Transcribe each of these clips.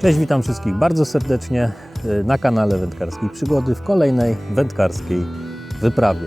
Cześć, witam wszystkich bardzo serdecznie y, na kanale Wędkarskiej Przygody w kolejnej wędkarskiej wyprawie.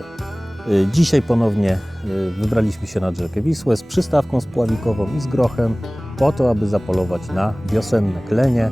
Y, Dzisiaj ponownie y, wybraliśmy się nad rzekę Wisłę z przystawką spławikową i z grochem po to, aby zapolować na wiosenne klenie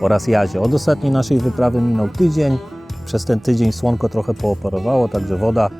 oraz jazie. Od ostatniej naszej wyprawy minął tydzień. Przez ten tydzień słonko trochę pooperowało, także woda,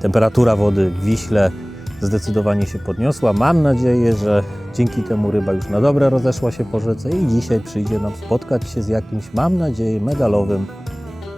temperatura wody w Wiśle zdecydowanie się podniosła. Mam nadzieję, że dzięki temu ryba już na dobre rozeszła się po rzece i dzisiaj przyjdzie nam spotkać się z jakimś, mam nadzieję, medalowym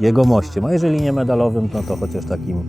jego mościem. A jeżeli nie medalowym, no to chociaż takim,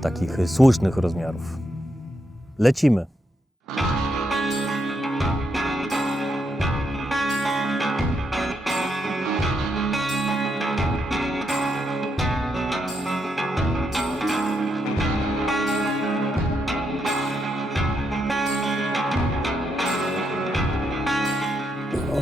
takich słusznych rozmiarów. Lecimy.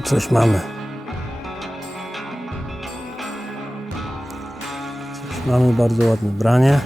Coś mamy. Coś mamy, bardzo ładne branie.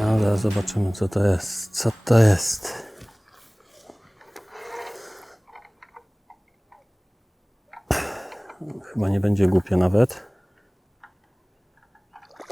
No, zaraz zobaczymy, co to jest. Co to jest? Chyba nie będzie głupie nawet.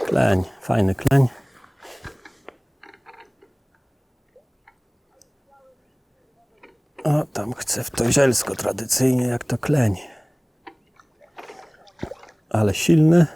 Kleń, fajny kleń. Tam chcę w to zielsko tradycyjnie, jak to kleń. Ale silny.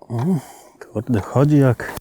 O, kurde, chodzi jak...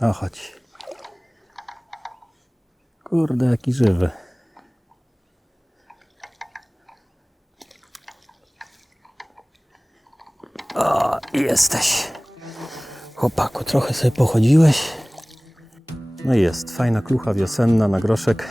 O, chodź. Kurde, jaki żywy. O, jesteś. Chłopaku, trochę sobie pochodziłeś. No i jest, fajna klucha wiosenna na groszek.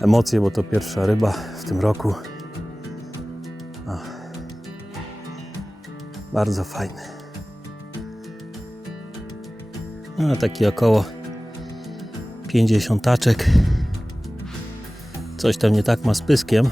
Emocje, bo to pierwsza ryba w tym roku. O. Bardzo fajny. No, taki około 50 taczek. Coś tam nie tak ma z pyskiem.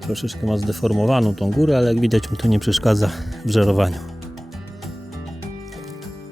Troszeczkę ma zdeformowaną tą górę, ale jak widać mu to nie przeszkadza w żerowaniu.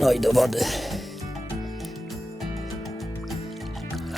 No i do wody.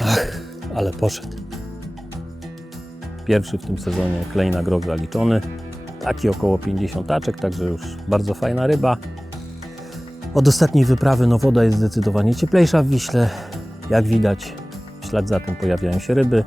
Ach, ale poszedł. Pierwszy w tym sezonie klej na grog zaliczony. Taki około 50 taczek, także już bardzo fajna ryba. Od ostatniej wyprawy no woda jest zdecydowanie cieplejsza w Wiśle. Jak widać, w ślad za tym pojawiają się ryby.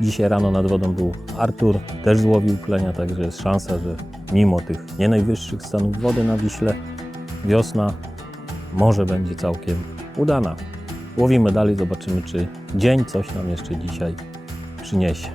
Dzisiaj rano nad wodą był Artur, też złowił klenia, także jest szansa, że mimo tych nie najwyższych stanów wody na Wiśle, wiosna może będzie całkiem udana. Łowimy dalej, zobaczymy, czy dzień coś nam jeszcze dzisiaj przyniesie.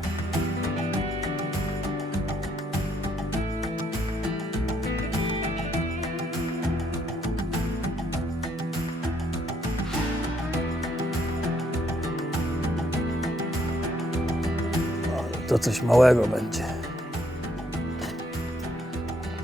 To coś małego będzie.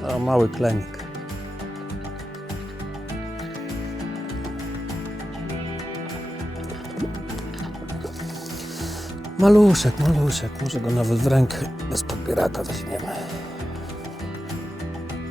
A mały klenik. Maluszek, maluszek. Może go nawet w rękę bez podbieraka weźmiemy.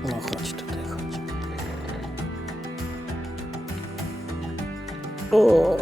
No chodź tutaj, chodź. O,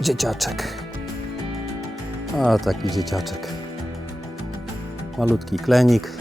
dzieciaczek. A, taki dzieciaczek malutki klenik.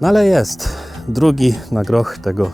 No ale jest drugi na groch tego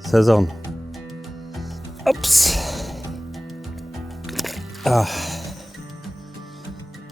sezonu. Ops. Ach.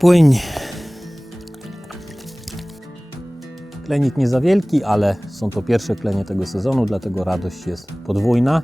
Płyń. Klenik nie za wielki, ale są to pierwsze klenie tego sezonu, dlatego radość jest podwójna.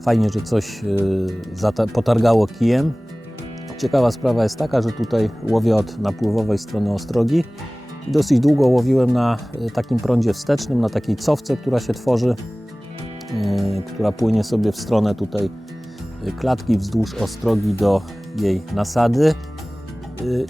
Fajnie, że coś zata- potargało kijem, Ciekawa sprawa jest taka, że tutaj łowię od napływowej strony ostrogi. Dosyć długo łowiłem na y, takim prądzie wstecznym, na takiej cofce, która się tworzy, yy, która płynie sobie w stronę tutaj y, klatki wzdłuż ostrogi do jej nasady.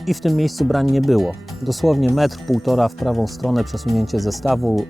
I w tym miejscu brań nie było. dosłownie metr, półtora w prawą stronę przesunięcie zestawu,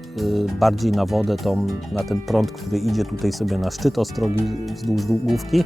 bardziej na wodę, tą, na ten prąd, który idzie tutaj sobie na szczyt ostrogi wzdłuż główki.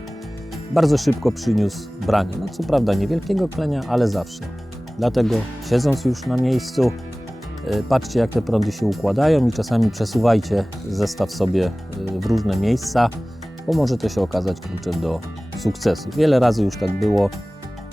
Bardzo szybko przyniósł branie. No co prawda niewielkiego klenia, ale zawsze. Dlatego siedząc już na miejscu, y, patrzcie jak te prądy się układają i czasami przesuwajcie zestaw sobie y, w różne miejsca, bo może to się okazać kluczem do sukcesu. Wiele razy już tak było,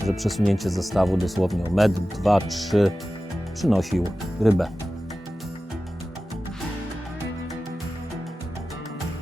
że przesunięcie zestawu dosłownie o metr, dwa, trzy przynosił rybę.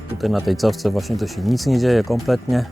Tutaj na tej cofce właśnie to się nic nie dzieje kompletnie.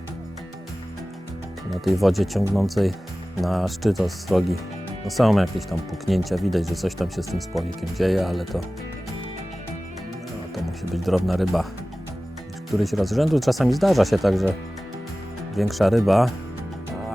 Tej wodzie ciągnącej na szczyt ostrogi no są jakieś tam puknięcia, widać, że coś tam się z tym spławnikiem dzieje, ale to, no, to musi być drobna ryba. Któryś raz rzędu czasami zdarza się tak, że większa ryba,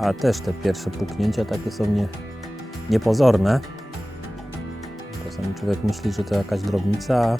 a też te pierwsze puknięcia takie są nie, niepozorne. Czasami człowiek myśli, że to jakaś drobnica, a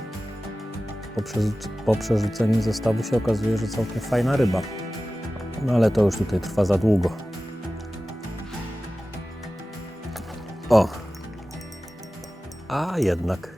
po, przerzuc- po przerzuceniu zestawu się okazuje, że całkiem fajna ryba. No ale to już tutaj trwa za długo. O! A jednak.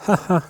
Haha.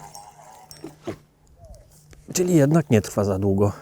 Czyli jednak nie trwa za długo.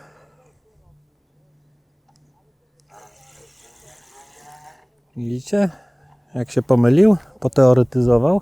Widzicie? Jak się pomylił, poteoretyzował.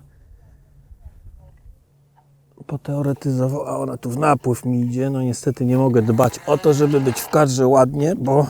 Poteoretyzował, a ona tu w napływ mi idzie. No niestety nie mogę dbać o to, żeby być w kadrze ładnie, bo...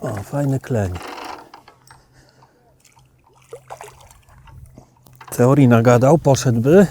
O, fajny kleń. Teorii nagadał, poszedłby.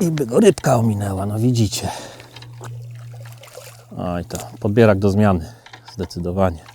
I by go rybka ominęła, no widzicie. Oj, to podbierak do zmiany. Zdecydowanie.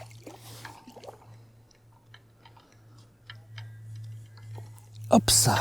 Opsa.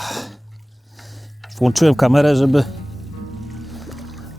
Włączyłem kamerę, żeby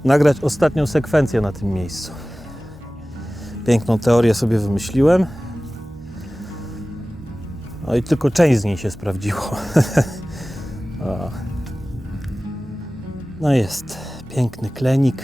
nagrać ostatnią sekwencję na tym miejscu. Piękną teorię sobie wymyśliłem. No i tylko część z niej się sprawdziło. No jest. Piękny klenik.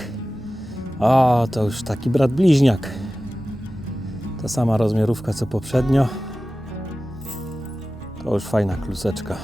O, to już taki brat bliźniak. Ta sama rozmiarówka co poprzednio. To już fajna kluseczka.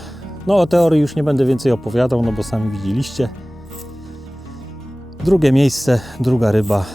No o teorii już nie będę więcej opowiadał, no bo sami widzieliście. Drugie miejsce, druga ryba.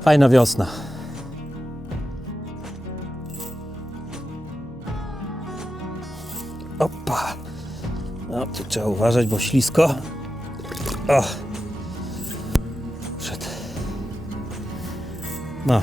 Fajna wiosna. Opa. No, tu trzeba uważać, bo ślisko. O. Wszedł. No.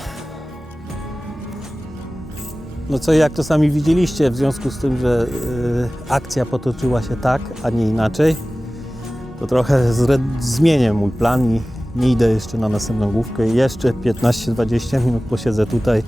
No co jak to sami widzieliście, w związku z tym, że y, akcja potoczyła się tak, a nie inaczej, to trochę zmienię mój plan i nie idę jeszcze na następną główkę. Jeszcze 15-20 minut posiedzę tutaj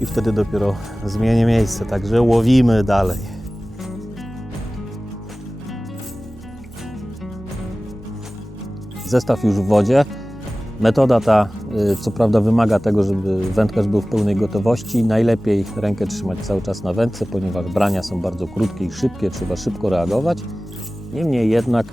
i wtedy dopiero zmienię miejsce. Także łowimy dalej. Zestaw już w wodzie. Metoda ta, co prawda, wymaga tego, żeby wędkarz był w pełnej gotowości. Najlepiej rękę trzymać cały czas na wędce, ponieważ brania są bardzo krótkie i szybkie, trzeba szybko reagować. Niemniej jednak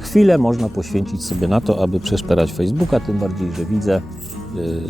chwilę można poświęcić sobie na to, aby przeszperać Facebooka, tym bardziej, że widzę,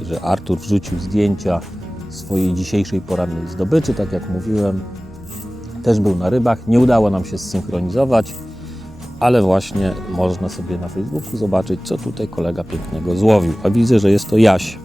y, że Artur wrzucił zdjęcia swojej dzisiejszej porannej zdobyczy, tak jak mówiłem. Też był na rybach, nie udało nam się zsynchronizować, ale właśnie można sobie na Facebooku zobaczyć, co tutaj kolega pięknego złowił. A widzę, że jest to Jaś.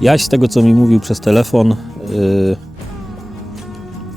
Jaś, z tego co mi mówił przez telefon, yy,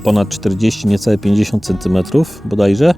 ponad 40, niecałe 50 cm bodajże.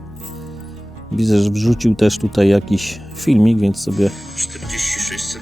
Widzę, że wrzucił też tutaj jakiś filmik, więc sobie 46 cm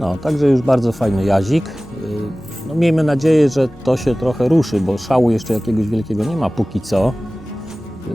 No, także już bardzo fajny jazik. Yy, No, miejmy nadzieję, że to się trochę ruszy, bo szału jeszcze jakiegoś wielkiego nie ma póki co.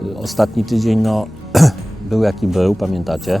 Yy, Ostatni tydzień no, był jaki był, pamiętacie.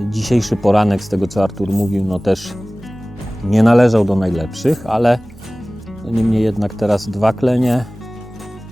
Yy, Dzisiejszy poranek, z tego co Artur mówił, no też nie należał do najlepszych, ale No niemniej jednak teraz dwa klenie,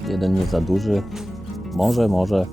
jeden nie za duży, może, może.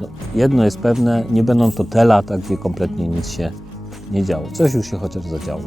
No, jedno jest pewne, nie będą to te lata, gdzie kompletnie nic się nie działo. Coś już się chociaż zadziało.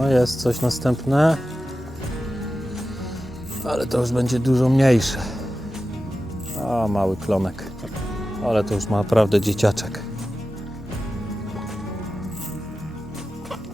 O, jest coś następne. Ale to już będzie dużo mniejsze. A, mały klonek. Ale to już ma naprawdę dzieciaczek.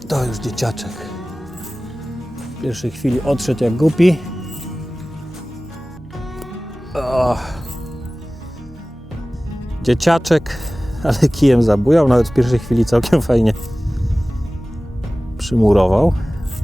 To już dzieciaczek. Pierwszej chwili odszedł jak głupi. O. Dzieciaczek, ale kijem zabujał. Nawet w pierwszej chwili całkiem fajnie przymurował.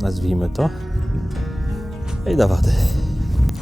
Nazwijmy to. I do wody.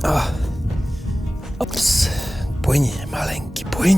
O. Ops. Płyń, maleńki, płyń.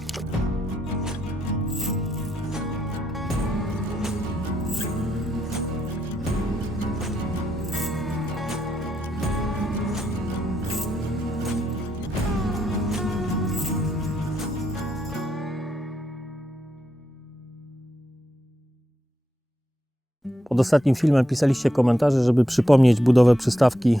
Ostatnim filmem pisaliście komentarze, żeby przypomnieć budowę przystawki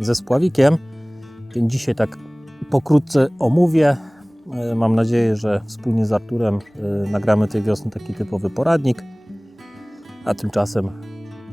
ze spławikiem, więc dzisiaj tak pokrótce omówię. E, Mam nadzieję, że wspólnie z Arturem e, nagramy tej wiosny taki typowy poradnik, a tymczasem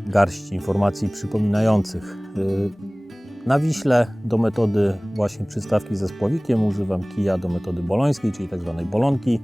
garść informacji przypominających. E, Na Wiśle do metody właśnie przystawki ze spławikiem używam kija do metody bolońskiej, czyli tak zwanej bolonki.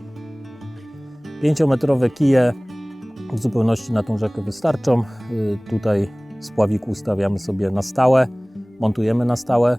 5-metrowe kije w zupełności na tą rzekę wystarczą. Y, Tutaj spławik ustawiamy sobie na stałe, montujemy na stałe. Y,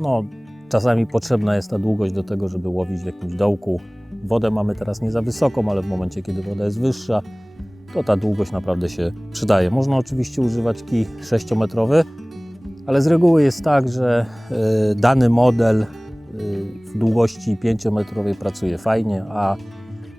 No, czasami potrzebna jest ta długość do tego, żeby łowić w jakimś dołku. Wodę mamy teraz nie za wysoką, ale w momencie, kiedy woda jest wyższa, to ta długość naprawdę się przydaje. Można oczywiście używać kij 6-metrowy, ale z reguły jest tak, że y, dany model w długości 5-metrowej pracuje fajnie, a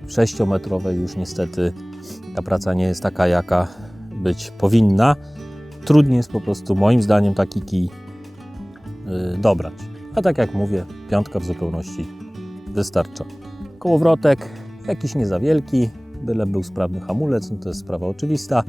w 6-metrowej już niestety ta praca nie jest taka, jaka być powinna. Trudniej jest po prostu, moim zdaniem, taki kij yy, dobrać. A tak jak mówię, piątka w zupełności wystarcza. Kołowrotek jakiś nie za wielki, byle był sprawny hamulec, no to jest sprawa oczywista.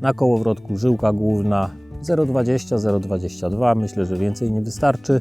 Na kołowrotku żyłka główna 0,20, 0,22. Myślę, że więcej nie wystarczy,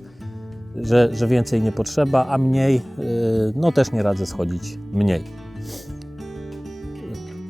że, że więcej nie potrzeba, a mniej, yy, no też nie radzę schodzić mniej.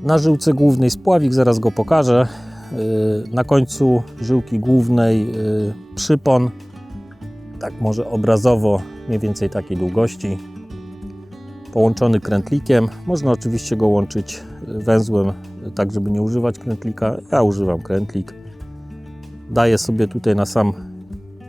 Na żyłce głównej spławik, zaraz go pokażę. Yy, Na końcu żyłki głównej yy, przypon, tak może obrazowo, mniej więcej takiej długości. Połączony krętlikiem. Można oczywiście go łączyć yy, węzłem, tak żeby nie używać krętlika. Ja używam krętlik. Daję sobie tutaj na sam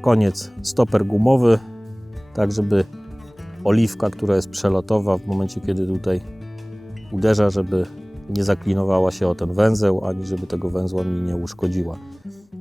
koniec stoper gumowy, tak żeby oliwka, która jest przelotowa w momencie, kiedy tutaj uderza, żeby nie zaklinowała się o ten węzeł, ani żeby tego węzła mi nie uszkodziła.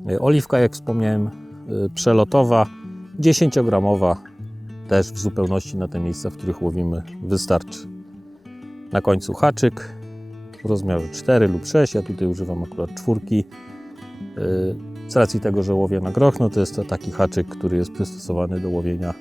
E, Oliwka, jak wspomniałem, e, przelotowa, 10-gramowa, też w zupełności na te miejsca, w których łowimy, wystarczy. Na końcu haczyk w rozmiarze 4 lub 6, ja tutaj używam akurat czwórki. E, Z racji tego, że łowię na groch, no to jest to taki haczyk, który jest przystosowany do łowienia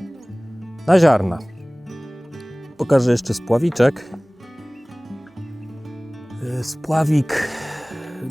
na ziarna. Pokażę jeszcze spławiczek. Y, Spławik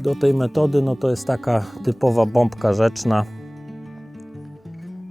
do tej metody no to jest taka typowa bombka rzeczna,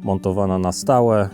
montowana na stałe.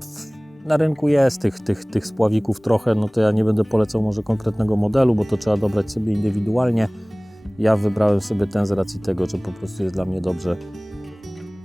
W- Na rynku jest tych, tych, tych spławików trochę, no to ja nie będę polecał może konkretnego modelu, bo to trzeba dobrać sobie indywidualnie. Ja wybrałem sobie ten z racji tego, że po prostu jest dla mnie dobrze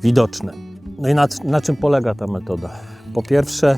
widoczny. No i na, na czym polega ta metoda? Po pierwsze,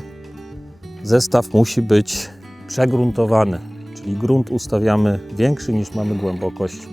zestaw musi być przegruntowany, czyli grunt ustawiamy większy niż mamy głębokość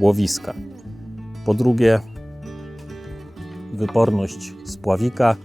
łowiska. Po drugie, wyporność spławika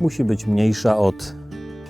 musi być mniejsza od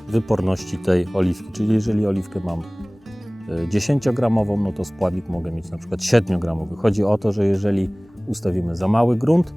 wyporności tej oliwki. Czyli jeżeli oliwkę mam y, 10-gramową, no to spławik mogę mieć na przykład 7-gramowy. Chodzi o to, że jeżeli ustawimy za mały grunt,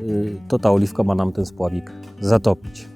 y, to ta oliwka ma nam ten spławik zatopić.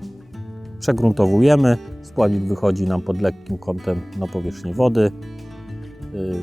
Przegruntowujemy, spławik wychodzi nam pod lekkim kątem na powierzchnię wody.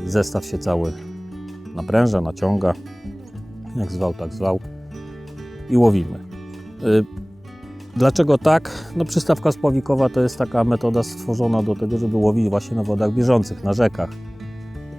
Y, Zestaw się cały napręża, naciąga, jak zwał, tak zwał i łowimy. Y, Dlaczego tak? No przystawka spławikowa to jest taka metoda stworzona do tego, żeby łowić właśnie na wodach bieżących, na rzekach.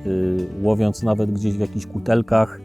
Yy, łowiąc nawet gdzieś w jakichś kutelkach,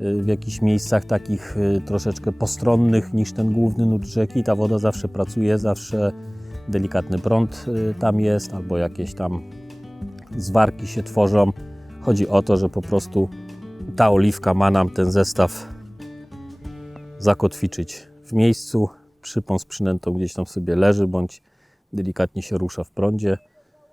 w jakichś miejscach takich troszeczkę postronnych niż ten główny nut rzeki, ta woda zawsze pracuje, zawsze delikatny prąd yy, tam jest, albo jakieś tam zwarki się tworzą. Chodzi o to, że po prostu ta oliwka ma nam ten zestaw zakotwiczyć w miejscu. Przypon z przynętą gdzieś tam sobie leży, bądź delikatnie się rusza w prądzie.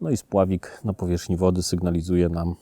No i spławik na powierzchni wody sygnalizuje nam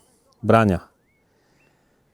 brania.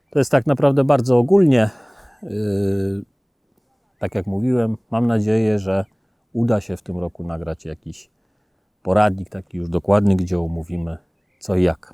To jest tak naprawdę bardzo ogólnie. Yy, tak jak mówiłem, mam nadzieję, że uda się w tym roku nagrać jakiś poradnik taki już dokładny, gdzie omówimy co i jak.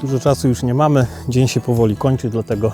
Dużo czasu już nie mamy, dzień się powoli kończy, dlatego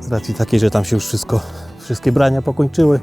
z racji takiej, że tam się już wszystko, wszystkie brania pokończyły,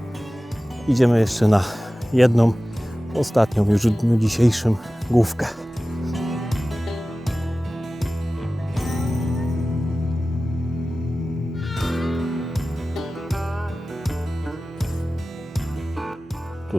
idziemy jeszcze na jedną, ostatnią już w dniu dzisiejszym główkę.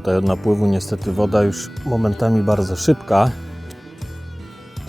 Tutaj od napływu niestety woda już momentami bardzo szybka.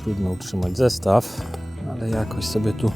Trudno utrzymać zestaw, ale jakoś sobie tu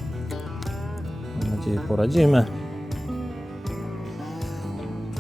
mam nadzieję poradzimy.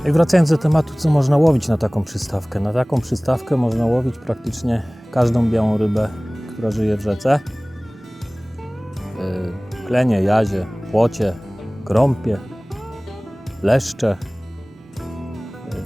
I wracając do tematu, co można łowić na taką przystawkę. Na taką przystawkę można łowić praktycznie każdą białą rybę, która żyje w rzece. Yy, Klenie, jazie, płocie, grąpie, leszcze.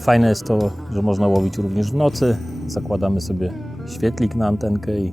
Fajne jest to, że można łowić również w nocy. Zakładamy sobie świetlik na antenkę i yy,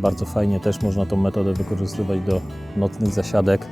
bardzo fajnie też można tą metodę wykorzystywać do nocnych zasiadek.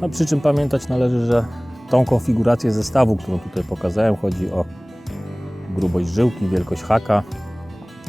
No, przy czym pamiętać należy, że tą konfigurację zestawu, którą tutaj pokazałem, chodzi o grubość żyłki, wielkość haka.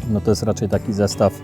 No to jest raczej taki zestaw y,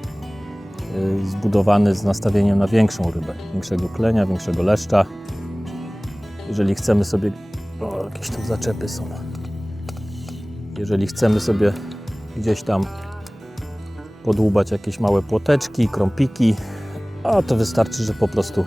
zbudowany z nastawieniem na większą rybę, większego klenia, większego leszcza. Jeżeli chcemy sobie, o, jakieś tam zaczepy są. Jeżeli chcemy sobie gdzieś tam podłubać jakieś małe płoteczki, krąpiki, a to wystarczy, że po prostu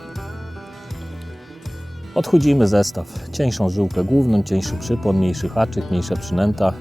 Odchudzimy zestaw. Cieńszą żyłkę główną, cieńszy przypon, mniejszy haczyk, mniejsza przynęta.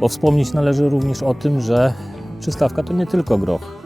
Bo wspomnieć należy również o tym, że przystawka to nie tylko groch.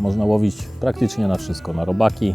Można łowić praktycznie na wszystko. Na robaki,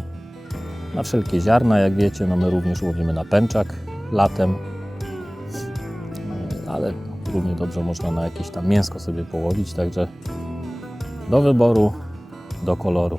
na wszelkie ziarna, jak wiecie. No my również łowimy na pęczak latem. Yy, Ale równie dobrze można na jakieś tam mięsko sobie połowić. Także do wyboru, do koloru.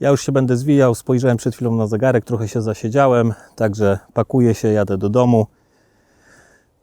Ja już się będę zwijał, spojrzałem przed chwilą na zegarek, trochę się zasiedziałem, także pakuję się, jadę do domu.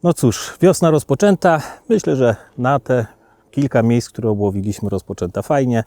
No cóż, wiosna rozpoczęta. Myślę, że na te kilka miejsc, które obłowiliśmy, rozpoczęta fajnie.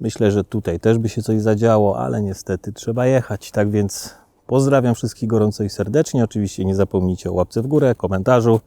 Myślę, że tutaj też by się coś zadziało, ale niestety trzeba jechać. Tak więc pozdrawiam wszystkich gorąco i serdecznie. Oczywiście nie zapomnijcie o łapce w górę, komentarzu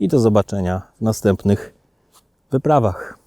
i do zobaczenia w następnych wyprawach.